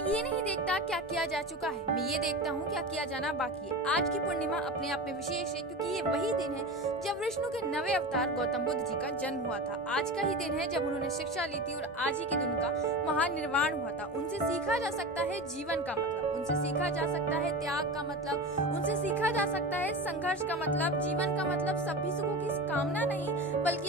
मैं ये नहीं देखता क्या किया जा चुका है। मैं ये देखता हूँ क्या किया जाना बाकी है। आज की पूर्णिमा अपने आप में विशेष है क्योंकि ये वही दिन है जब विष्णु के नवे अवतार गौतम बुद्ध जी का जन्म हुआ था। आज का ही दिन है जब उन्होंने शिक्षा ली थी और आज ही के दिन का महानिर्वाण हुआ था। उनसे सीखा जा सकता है जीवन का मतलब। उनसे सीखा जा सकता है त्याग का मतलब। उनसे सीखा जा सकता है संघर्ष का मतलब। जीवन का मतलब सभी सुखों की कामना नहीं, बल्कि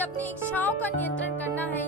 अपनी इच्छाओं का नियंत्रण करना है।